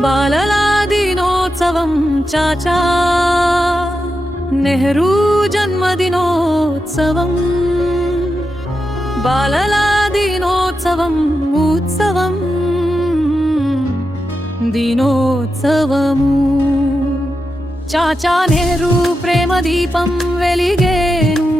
బాలలా దినోత్సవం చాచా. నెహ్రూ జన్మదినోత్సవం. బాలలా దినోత్సవం ఉత్సవం. దినోత్సవము. చాచా నెహ్రూ ప్రేమ దీపం వెలిగేను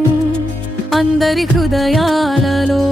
అందరి హృదయాలలో.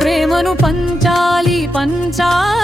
ప్రేమను పంచాలి పంచాలి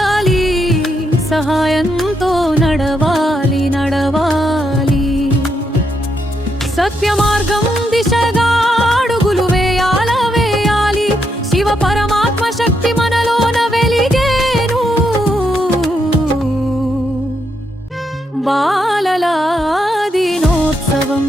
సత్యంతో నడవాలి నడవాలి. సత్య మార్గం దిశగా అడుగులు వేయాల వేయాలి. శివ పరమాత్మ శక్తి మనలోన వెలిగేను. బాలల దినోత్సవం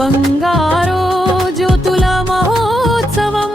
బంగారో జ్యోతుల మహోత్సవం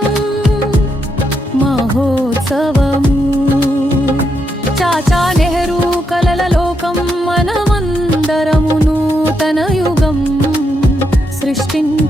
మహోత్సవము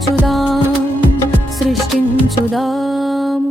సృష్టించుదాం సృష్టించుదాం